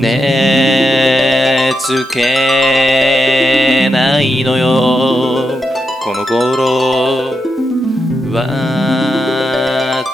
ねつけないのよ。この頃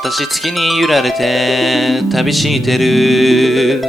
私月に揺られて旅してる。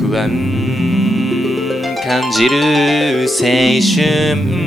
不安感じる青春。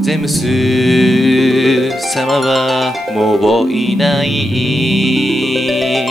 ゼムス様はもういない。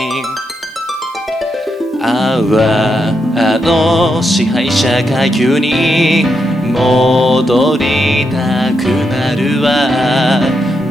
あああの支配者階級に戻りたくなるわ。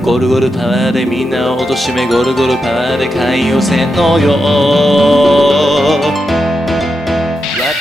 ゴルゴルパワーでみんなを貶めゴルゴルパワーで買い寄せんのよ。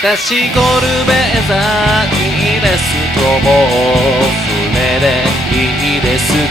私ゴルベザいいですとも。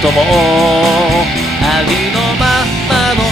ともありのままの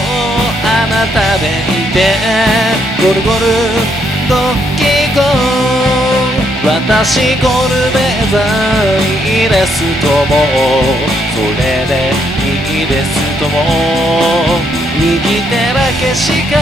あなたでいてゴルゴルドキゴ私ゴルベザいいですともそれでいいですとも。右手だけしか